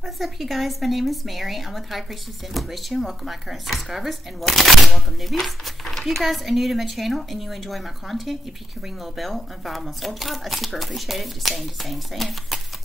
What's up, you guys? My name is Mary. I'm with High Priestess Intuition. Welcome, my current subscribers, and welcome, and welcome, newbies. If you guys are new to my channel and you enjoy my content, if you can ring the little bell and follow my soul tribe, I super appreciate it. Just saying, just saying, saying.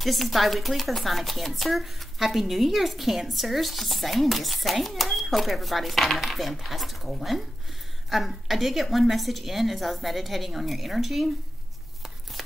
This is bi-weekly for the sign of Cancer. Happy New Year's, Cancers. Just saying, just saying. Hope everybody's having a fantastical one. Um, I did get one message in as I was meditating on your energy.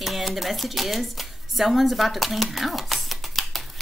And the message is, someone's about to clean house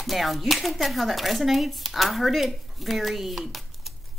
now, you take that how that resonates. I heard it very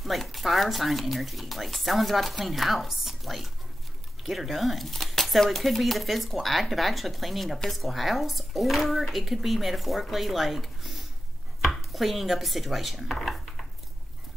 like fire sign energy. Like someone's about to clean house. Like get her done. So it could be the physical act of actually cleaning a physical house, or it could be metaphorically like cleaning up a situation.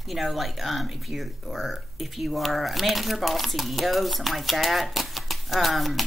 You know, like um, if you or if you are a manager, boss, CEO, something like that, um,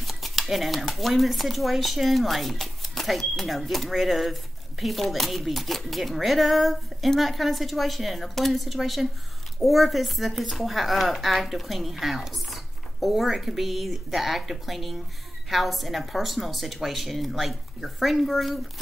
in an employment situation, like take you know getting rid of people that need to be get, getting rid of in that kind of situation, in an employment situation, or if it's the physical uh, act of cleaning house, or it could be the act of cleaning house in a personal situation, like your friend group,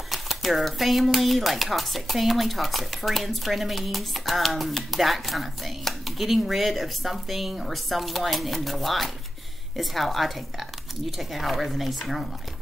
your family, like toxic family, toxic friends, frenemies, um, that kind of thing. Getting rid of something or someone in your life is how I take that. You take it how it resonates in your own life.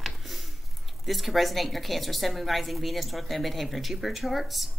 This could resonate in your Cancer, Sun, Moon, Rising, Venus, North Node, Midheaven, or Jupiter charts.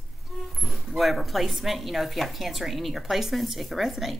Whatever placement, you know, if you have Cancer in any of your placements, it could resonate.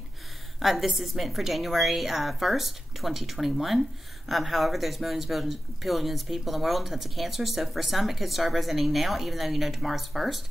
Uh, this is meant for January uh, 1st, 2021. Um, however, there's millions, billions, billions of people in the world and tons of Cancer. So for some, it could start resonating now, even though you know tomorrow's 1st.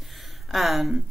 Um,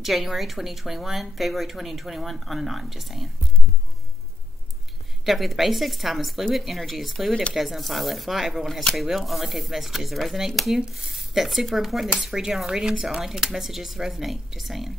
January 2021, February 2021, on and on. Just saying. Definitely the basics. Time is fluid. Energy is fluid. If it doesn't apply, let it fly. Everyone has free will. Only take the messages that resonate with you. That's super important. This is free general reading, so only take the messages that resonate. Just saying.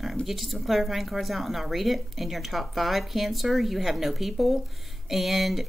All right, we get you some clarifying cards out, and I'll read it. In your top five, Cancer, you have no people and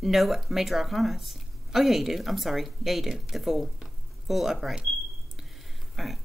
no major arcanas. Oh, yeah, you do. I'm sorry. Yeah, you do. The Fool, Fool upright. All right.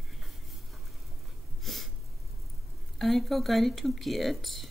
I forgot to get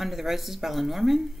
under the Roses by Lenormand.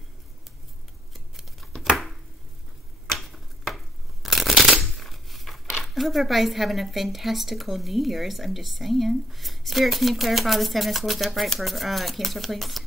I hope everybody's having a fantastical New Year's. I'm just saying. Spirit, can you clarify the Seven of Swords upright for uh, Cancer, please?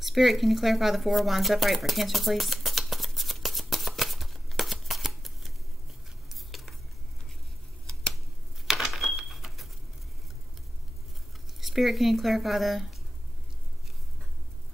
Spirit, can you clarify the Four of Wands upright for Cancer, please? Spirit, can you clarify the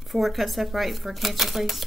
four cups upright for Cancer, please?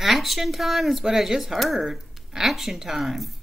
Action time is what I just heard. Action time.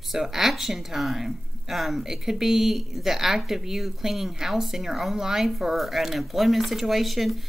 So action time. Um, it could be the act of you cleaning house in your own life or an employment situation.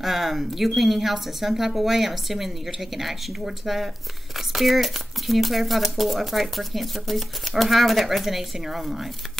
Um, you cleaning house in some type of way. I'm assuming that you're taking action towards that. Spirit, can you clarify the Fool upright for Cancer, please? Or however that resonates in your own life.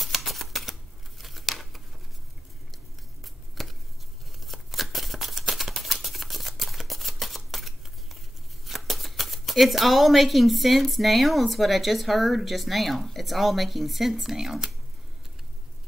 It's all making sense now, is what I just heard just now. It's all making sense now.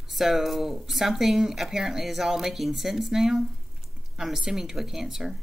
So something apparently is all making sense now. I'm assuming to a cancer.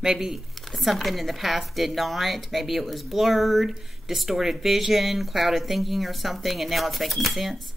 Maybe something in the past did not. Maybe it was blurred, distorted vision, clouded thinking or something, and now it's making sense.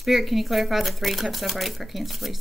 Spirit, can you clarify the three cups upright for Cancer, please?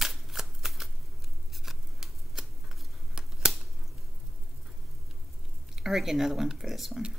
Or get another one for this one.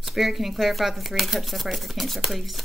Spirit, can you clarify the three cups upright for Cancer, please?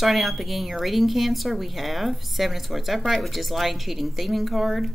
Starting off beginning your reading cancer, we have Seven of Swords Upright, which is lying, cheating, thieving card.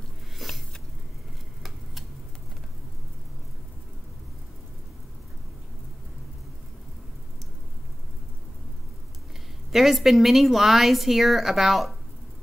There has been many lies here about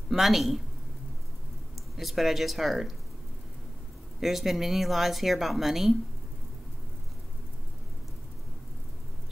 money, is what I just heard. There's been many lies here about money.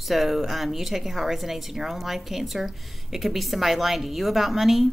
So um, you take it how it resonates in your own life, Cancer. It could be somebody lying to you about money,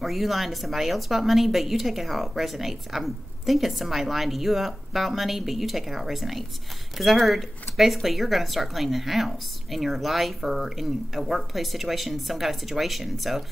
or you lying to somebody else about money, but you take it how it resonates. I'm thinking somebody lying to you about money, but you take it how it resonates. Because I heard basically you're going to start cleaning the house in your life or in a workplace situation, some kind of situation. So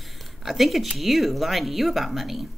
I think it's you lying to you about money.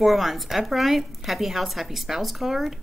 Four Wands upright, happy house, happy spouse card.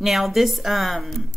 Now this um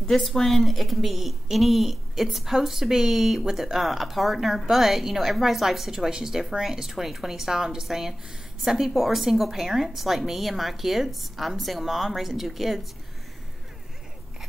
this one it can be any it's supposed to be with a, uh, a, partner but you know everybody's life situation is different. It's 2020 style i'm just saying. Some people are single parents like me and my kids. I'm a single mom raising two kids.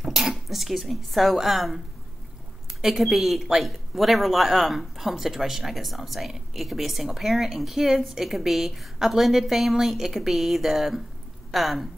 Excuse me. So um it could be like whatever um, home situation, I guess I'm saying. It could be a single parent and kids. It could be a blended family. It could be the um,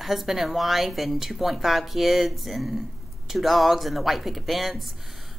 husband and wife and 2.5 kids and two dogs and the white picket fence.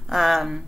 Um,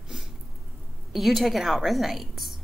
you take it how it resonates.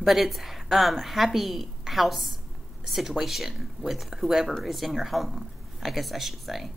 But it's um, happy house situation with whoever is in your home, I guess I should say.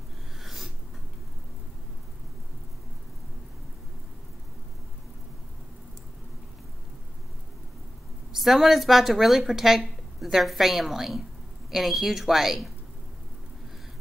Someone is about to really protect their family in a huge way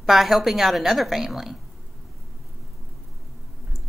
by helping out another family.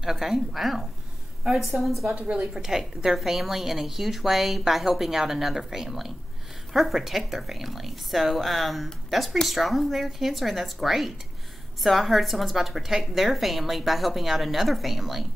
Okay, wow. All right, someone's about to really protect their family in a huge way by helping out another family. Or protect their family. So um, that's pretty strong there, Cancer, and that's great. So I heard someone's about to protect their family by helping out another family.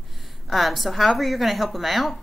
Um, so however you're going to help them out,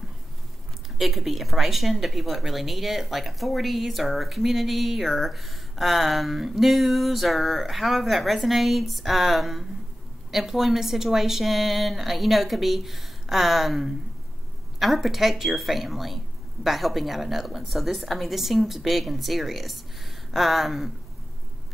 it could be information to people that really need it, like authorities or community or um, news or however that resonates. Um, employment situation, uh, you know, it could be. Um, I protect your family by helping out another one. So this, I mean, this seems big and serious, um,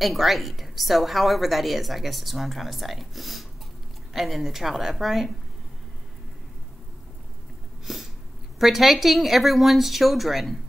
and great. So however that is, I guess is what I'm trying to say. And then the child upright. Protecting everyone's children.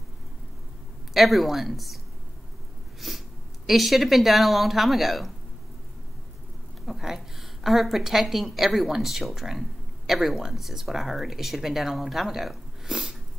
Everyone's. It should have been done a long time ago. Okay. I heard protecting everyone's children. Everyone's is what I heard. It should have been done a long time ago.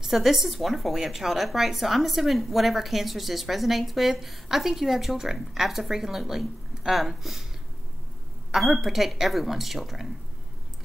So this is wonderful. We have child upright. So I'm assuming whatever cancers this resonates with, I think you have children. Absolutely. Um, I heard protect everyone's children.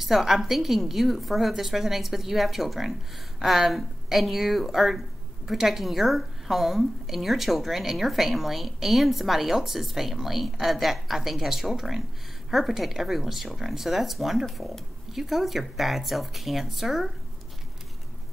So I'm thinking you, for who this resonates with, you have children. Um, and you are protecting your home and your children and your family and somebody else's family uh, that I think has children. Her protect everyone's children. So that's wonderful. You go with your bad self, Cancer.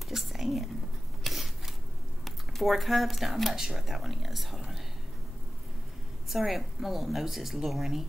Just saying. Four cups. No, I'm not sure what that one is. Hold on. Sorry, my little nose is a little runny.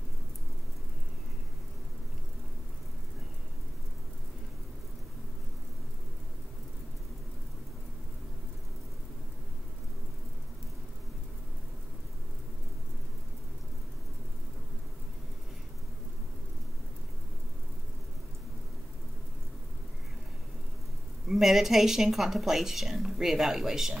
Meditation, contemplation, reevaluation.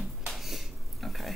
Okay.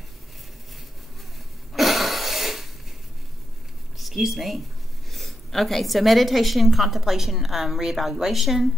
Excuse me. Okay, so meditation, contemplation, um, reevaluation.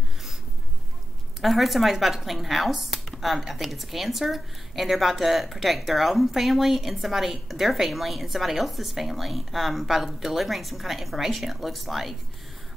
I heard somebody's about to clean house. Um, I think it's a cancer, and they're about to protect their own family and somebody, their family, and somebody else's family um, by delivering some kind of information. It looks like,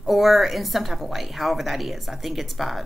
or in some type of way, however that is. I think it's by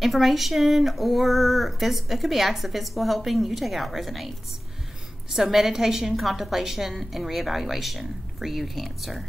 information or it could be acts of physical helping. You take out resonates. So meditation, contemplation, and reevaluation for you, Cancer.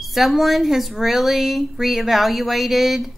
Someone has really reevaluated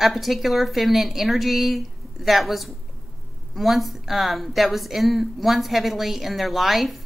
a particular feminine energy that was once um, that was in once heavily in their life.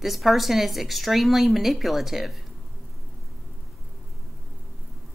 This person is extremely manipulative.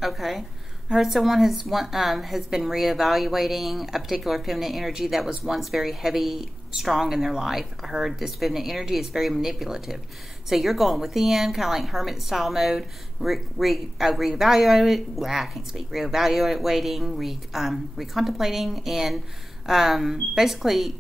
Okay. I heard someone has um, has been reevaluating a particular feminine energy that was once very heavy, strong in their life. I heard this feminine energy is very manipulative. So you're going within, kind of like hermit style mode, re, re, uh. Well, I can't speak. Reevaluating, re, um, recontemplating, and um, basically,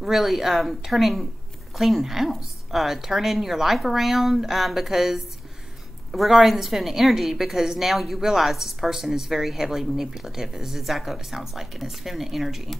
really um, turning, cleaning house, uh, turning your life around um, because regarding this feminine energy because now you realize this person is very heavily manipulative is exactly what it sounds like and it's feminine energy.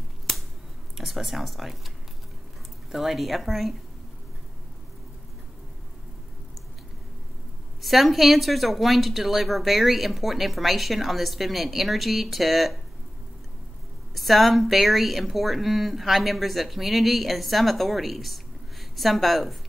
That's what it sounds like. The lady upright. Some cancers are going to deliver very important information on this feminine energy to some very important high members of community and some authorities some both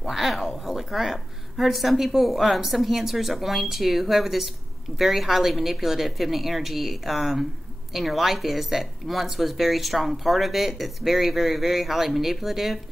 wow holy crap I heard some people, um, some cancers are going to, whoever this very highly manipulative feminine energy um, in your life is, that once was very strong part of it, that's very, very, very highly manipulative.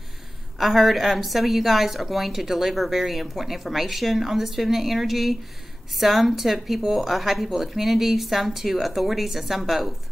I heard um, some of you guys are going to deliver very important information on this feminine energy. Some to people, uh, high people in the community, some to authorities, and some both.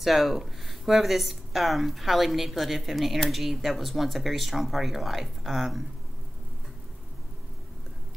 So, whoever this um, highly manipulative feminine energy that was once a very strong part of your life, um,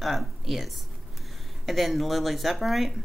uh, is. And then the lily's upright.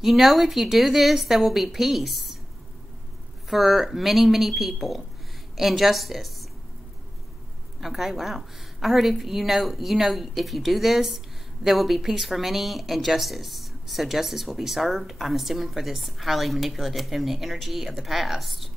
You know, if you do this, there will be peace for many, many people and justice. Okay, wow. I heard if you know, you know, if you do this, there will be peace for many and justice. So justice will be served. I'm assuming for this highly manipulative feminine energy of the past.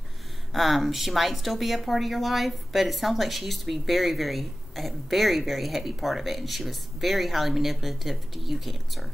Um, she might still be a part of your life, but it sounds like she used to be very, very a very, very heavy part of it, and she was very highly manipulative to you, Cancer.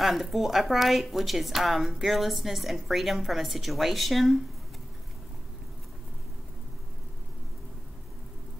Um, the Fool upright, which is um, fearlessness and freedom from a situation.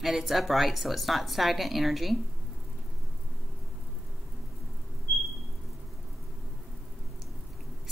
And it's upright, so it's not stagnant energy.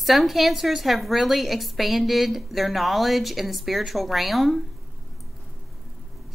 Some cancers have really expanded their knowledge in the spiritual realm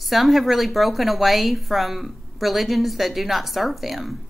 some have really broken away from religions that do not serve them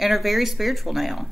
and are very spiritual now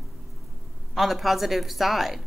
on the positive side.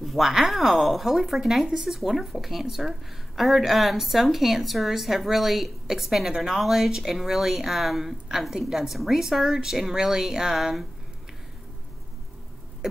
Wow. Holy freaking A, this is wonderful, Cancer. I heard um, some cancers have really expanded their knowledge and really, um, I think, done some research and really um,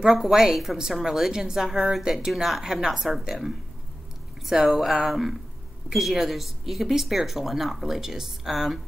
broke away from some religions I heard that do not have not served them. So, um, because you know there's you could be spiritual and not religious um,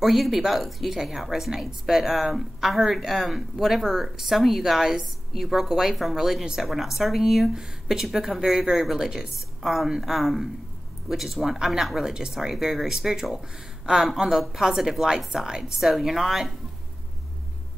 or you could be both. You take how it resonates. But um, i heard um, whatever some of you guys you broke away from religions that were not serving you but you've become very very religious on um, which is one i'm not religious sorry very very spiritual um, on the positive light side. So you're not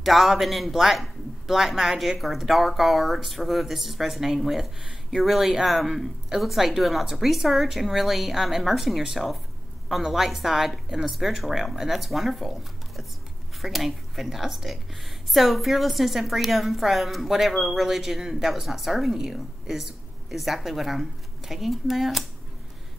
diving in black black magic or the dark arts for whoever this is resonating with you're really, um, it looks like doing lots of research and really um, immersing yourself on the light side in the spiritual realm. And that's wonderful. That's freaking fantastic. So, fearlessness and freedom from whatever religion that was not serving you is exactly what I'm taking from that.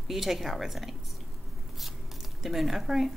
You take it how it resonates. The moon upright.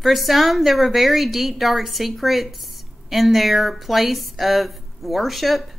For some, there were very deep, dark secrets in their place of worship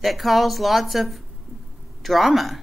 that caused lots of drama.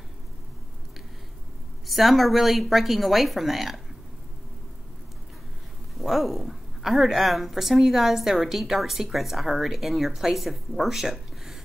Some are really breaking away from that. Whoa. I heard um, for some of you guys, there were deep, dark secrets I heard in your place of worship.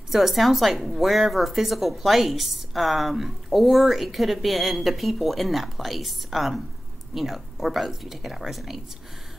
So it sounds like wherever physical place, um, or it could have been the people in that place, um, you know, or both. You take it out resonates.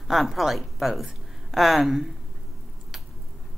Um, probably both. Um,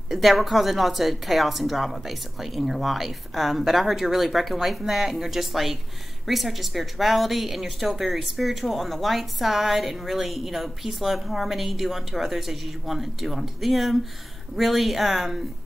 that were causing lots of chaos and drama basically in your life. Um, but I heard you're really breaking away from that and you're just like researching spirituality and you're still very spiritual on the light side and really, you know, peace, love, harmony, do unto others as you want to do unto them. Really um,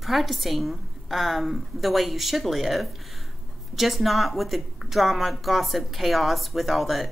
practicing um, the way you should live, just not with the drama, gossip, chaos, with all the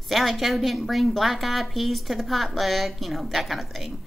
Sally Joe didn't bring black eyed peas to the potluck, you know, that kind of thing.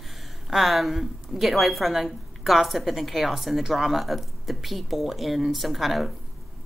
Um, getting away from the gossip and the chaos and the drama of the people in some kind of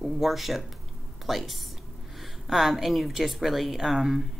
worship place. Um, and you've just really um,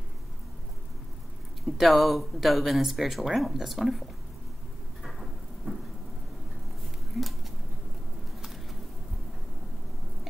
dove, dove in the spiritual realm. That's wonderful.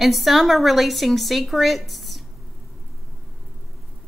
And some are releasing secrets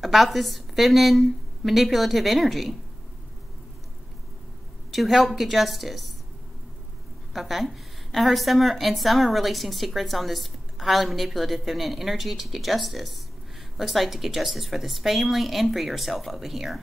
about this feminine manipulative energy to help get justice. Okay? And her some are and some are releasing secrets on this highly manipulative feminine energy to get justice. Looks like to get justice for this family and for yourself over here.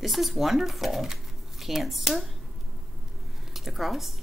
This is wonderful. Cancer. The cross.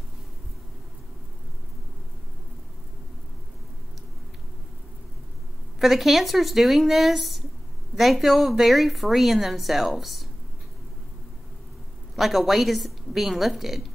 For the cancers doing this, they feel very free in themselves. Like a weight is being lifted.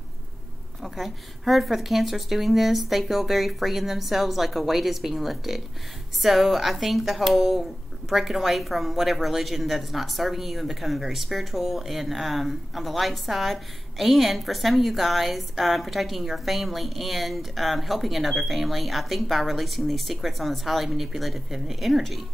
Okay. Heard for the cancers doing this, they feel very free in themselves, like a weight is being lifted. So I think the whole breaking away from whatever religion that is not serving you and becoming very spiritual and um, on the light side. And for some of you guys, um, protecting your family and um, helping another family, I think by releasing these secrets on this highly manipulative energy.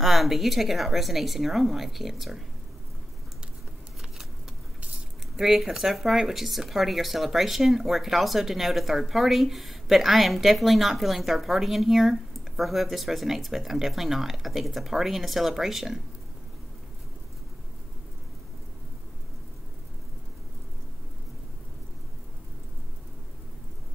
Um, but you take it how it resonates in your own life, Cancer. Three of Cups upright, which is a part of your celebration, or it could also denote a third party. But I am definitely not feeling third party in here for whoever this resonates with. I'm definitely not. I think it's a party and a celebration.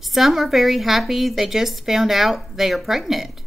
Some are very happy they just found out they are pregnant.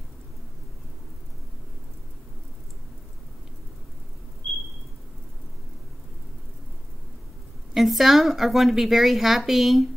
And some are going to be very happy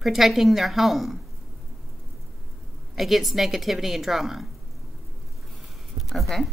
protecting their home against negativity and drama. Okay.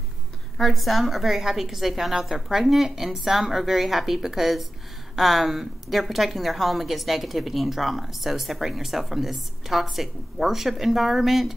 Heard some are very happy because they found out they're pregnant, and some are very happy because um, they're protecting their home against negativity and drama. So separating yourself from this toxic worship environment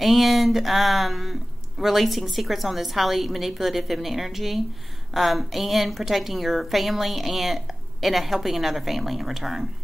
and um, releasing secrets on this highly manipulative feminine energy um, and protecting your family and, and helping another family in return.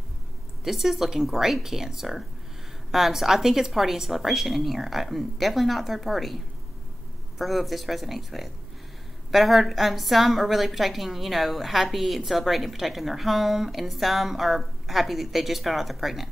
This is looking great, Cancer. Um, so I think it's party and celebration in here. I'm definitely not third party for whoever this resonates with. But I heard um, some are really protecting, you know, happy and celebrating and protecting their home, and some are happy that they just found out they're pregnant.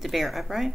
The bear upright.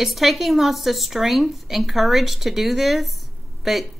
It's taking lots of strength and courage to do this, but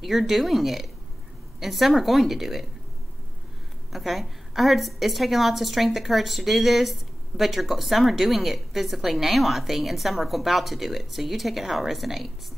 you're doing it. And some are going to do it. Okay? I heard it's taking lots of strength and courage to do this, but you're some are doing it physically now, I think, and some are about to do it. So you take it how it resonates.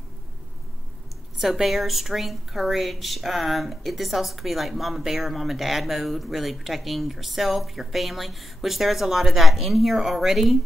So bear, strength, courage. Um, it, this also could be like mama bear, mama dad mode, really protecting yourself, your family, which there is a lot of that in here already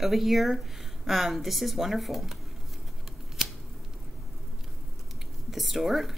over here. Um, this is wonderful. The stork.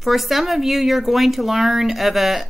For some of you, you're going to learn of a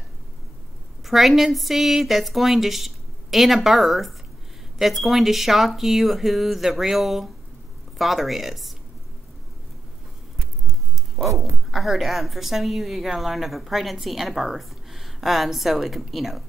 pregnancy that's going to, in a birth, that's going to shock you who the real father is. Whoa. I heard um, for some of you, you're going to learn of a pregnancy and a birth. Um, so it could, you know,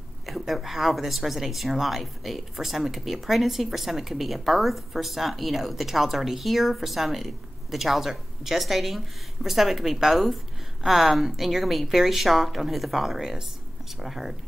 however this resonates in your life. It, for some, it could be a pregnancy. For some, it could be a birth. For some, you know, the child's already here. For some, it, the child's are gestating. For some, it could be both. Um, and you're going to be very shocked on who the father is. That's what I heard.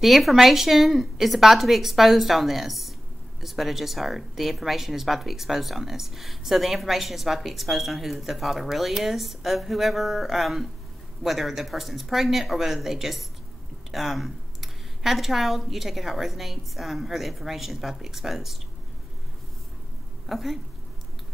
The information is about to be exposed on this is what I just heard. The information is about to be exposed on this. So the information is about to be exposed on who the father really is of whoever, um, whether the person's pregnant or whether they just um, had the child. You take it how it resonates. Um, her the information is about to be exposed. Okay.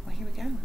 Well, here we go.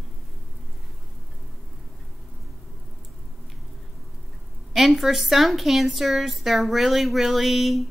And for some cancers, they're really, really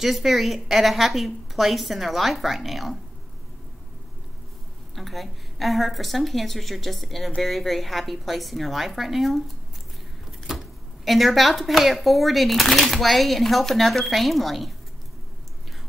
just very at a happy place in their life right now. Okay. I heard for some cancers, you're just in a very, very happy place in your life right now. And they're about to pay it forward in a huge way and help another family.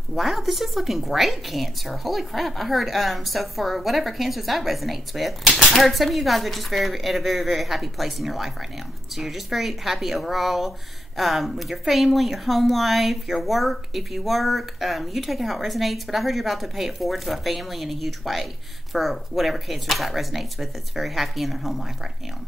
Wow, this is looking great, Cancer. Holy crap. I heard, um, so for whatever cancers that resonates with, I heard some of you guys are just very at a very, very happy place in your life right now. So you're just very happy overall um, with your family, your home life, your work. If you work, um, you take it how it resonates. But I heard you're about to pay it forward to a family in a huge way for whatever cancers that resonates with that's very happy in their home life right now.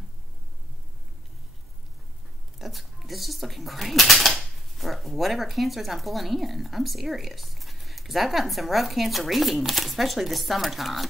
That's This is looking great for whatever cancers I'm pulling in. I'm serious. Because I've gotten some rough cancer readings, especially this summertime.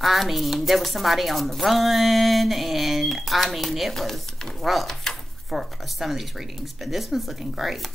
I mean, there was somebody on the run, and I mean, it was rough for some of these readings. But this one's looking great.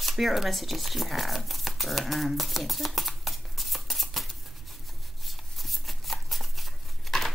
Spirit, what messages do you have for um, Cancer?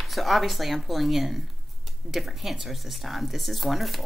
So obviously I'm pulling in different cancers this time. This is wonderful.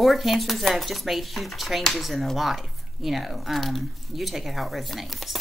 or cancers that have just made huge changes in their life. You know, um, you take it how it resonates.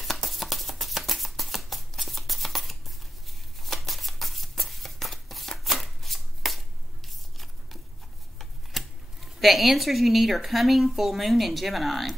The answers you need are coming, full moon, and Gemini.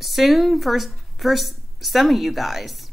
Soon for, for some of you guys.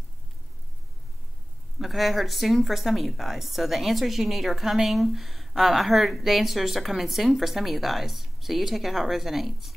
Okay, I heard soon for some of you guys. So the answers you need are coming. Um, I heard the answers are coming soon for some of you guys. So you take it how it resonates.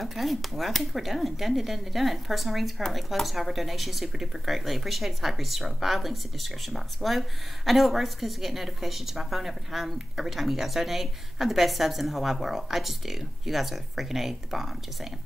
Okay, well, I think we're done. Done, done, done, done. Personal rings permanently closed. However, donations super duper greatly appreciated. High Priestess Row 5. Links in the description box below. I know it works because I get notifications to my phone every time every time you guys donate. I have the best subs in the whole wide world. I just do. You guys are freaking A, the bomb. Just saying.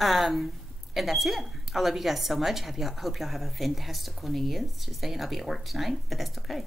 Um, and that's it. I love you guys so much. Have y'all hope y'all have a fantastical New Year's. Just saying I'll be at work tonight, but that's okay.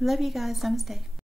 Love you guys. Namaste.